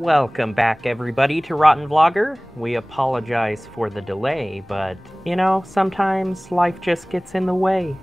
Welcome back everybody to Rotten Vlogger. We apologize for the delay, but you know, sometimes life just gets in the way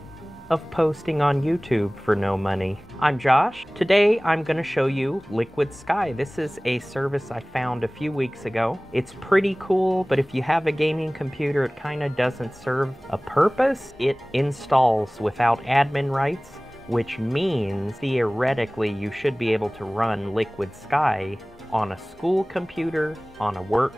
of posting on YouTube for no money. I'm Josh. Today I'm going to show you Liquid Sky. This is a service I found a few weeks ago. It's pretty cool, but if you have a gaming computer, it kind of doesn't serve a purpose. It installs without admin rights, which means theoretically you should be able to run Liquid Sky on a school computer, on a work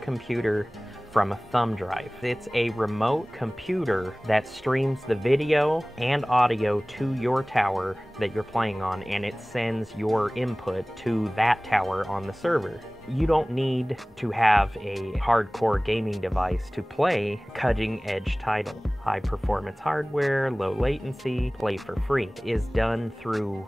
computer, from a thumb drive. It's a remote computer that streams the video and audio to your tower that you're playing on and it sends your input to that tower on the server. You don't need to have a hardcore gaming device to play cutting edge title. High performance hardware, low latency, play for free is done through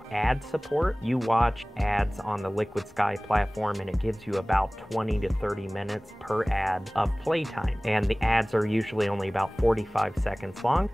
ad support. You watch ads on the Liquid Sky platform and it gives you about 20 to 30 minutes per ad of playtime. And the ads are usually only about 45 seconds long.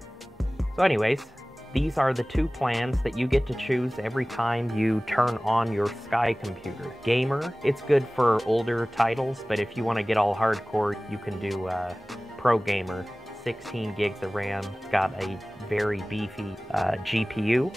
So anyways, these are the two plans that you get to choose every time you turn on your Sky computer. Gamer, it's good for older titles, but if you want to get all hardcore, you can do uh, Pro Gamer. 16 gigs of RAM, got a very beefy uh, GPU,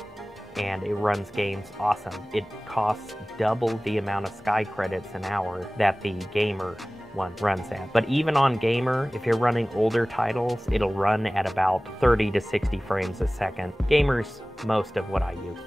and it runs games awesome. It costs double the amount of Sky credits an hour that the Gamer one runs at. But even on Gamer, if you're running older titles, it'll run at about 30 to 60 frames a second. Gamer's most of what I use.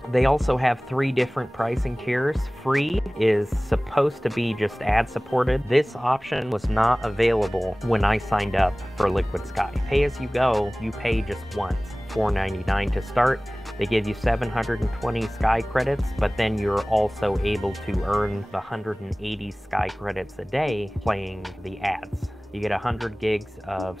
They also have three different pricing tiers. Free is supposed to be just ad supported. This option was not available when I signed up for Liquid Sky. Pay as you go, you pay just once. $4.99 to start. They give you 720 Sky credits, but then you're also able to earn the 180 Sky credits a day playing the ads. You get 100 gigs of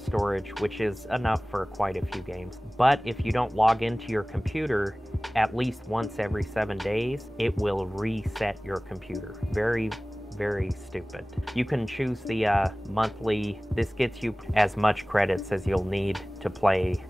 storage, which is enough for quite a few games. But if you don't log into your computer at least once every seven days, it will reset your computer. Very, very stupid. You can choose the uh, monthly, this gets you as much credits as you'll need to play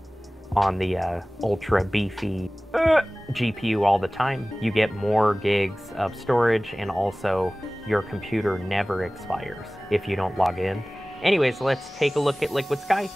on the uh, ultra beefy uh, GPU all the time. You get more gigs of storage and also your computer never expires if you don't log in. Anyways, let's take a look at Liquid Sky.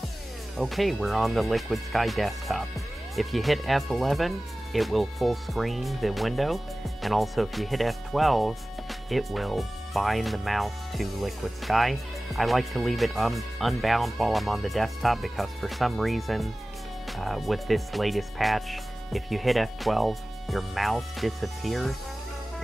Okay, we're on the Liquid Sky desktop. If you hit F11, it will full screen the window, and also if you hit F12, it will bind the mouse to Liquid Sky. I like to leave it un unbound while I'm on the desktop because for some reason uh, with this latest patch, if you hit F12, your mouse disappears.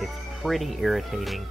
It's pretty irritating.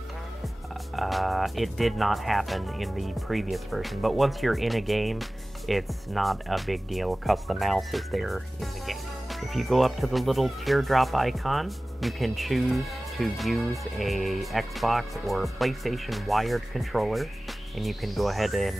Uh, it did not happen in the previous version, but once you're in a game, it's not a big deal because the mouse is there in the game. If you go up to the little teardrop icon, you can choose to use a Xbox or PlayStation wired controller, and you can go ahead and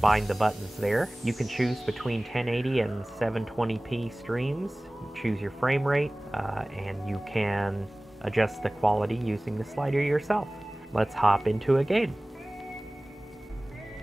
bind the buttons there. You can choose between 1080 and 720p streams, choose your frame rate, uh, and you can adjust the quality using the slider yourself. Let's hop into a game.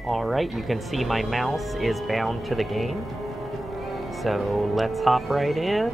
Alright, you can see my mouse is bound to the game. So let's hop right in.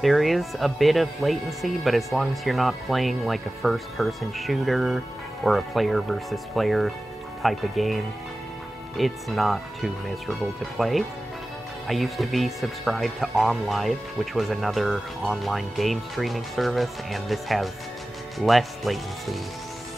There is a bit of latency, but as long as you're not playing like a first-person shooter or a player versus player type of game, it's not too miserable to play. I used to be subscribed to OnLive, which was another online game streaming service, and this has less latency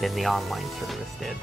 than the OnLive service did.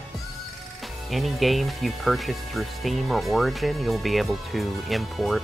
Any games you purchase through Steam or Origin, you'll be able to import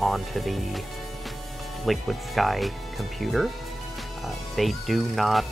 onto the Liquid Sky computer. Uh, they do not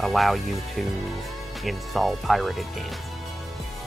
allow you to install pirated games.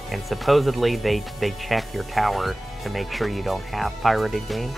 And supposedly they, they check your tower to make sure you don't have pirated games.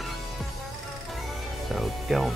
So don't,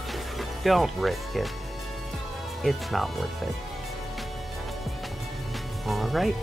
don't risk it. It's not worth it. Alright.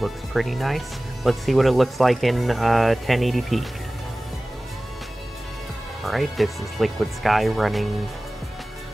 Looks pretty nice. Let's see what it looks like in uh, 1080p. Alright, this is Liquid Sky running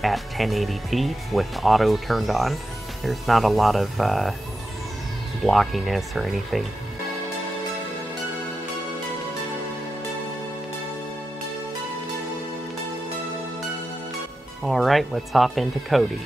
at 1080p with auto turned on. There's not a lot of uh, blockiness or anything. Alright, let's hop into Kodi.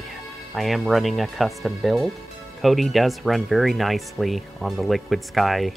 I am running a custom build. Kodi does run very nicely on the Liquid Sky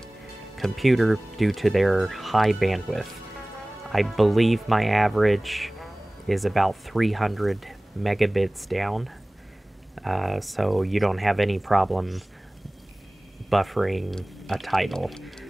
computer due to their high bandwidth. I believe my average is about 300 megabits down, uh, so you don't have any problem buffering a title.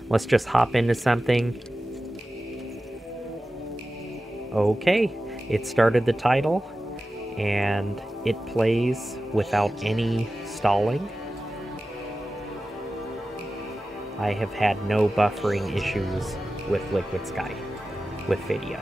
Let's just hop into something. Okay, it started the title and it plays without any stalling. I have had no buffering issues with Liquid Sky with video.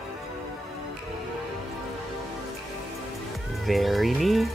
Very neat.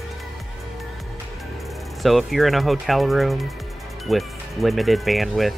So if you're in a hotel room with limited bandwidth,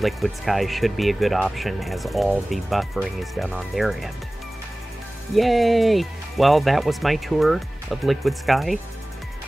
Liquid Sky should be a good option as all the buffering is done on their end. Yay! Well, that was my tour of Liquid Sky.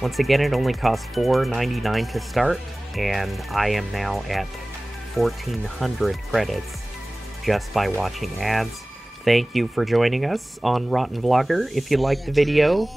Once again, it only costs $4.99 to start, and I am now at 1,400 credits just by watching ads. Thank you for joining us on Rotten Vlogger. If you like the video,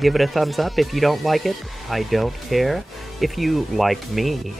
give it a thumbs up. If you don't like it, I don't care. If you like me,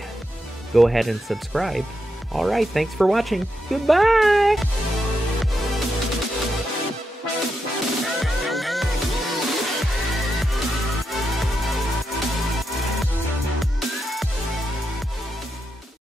go ahead and subscribe. All right, thanks for watching. Goodbye!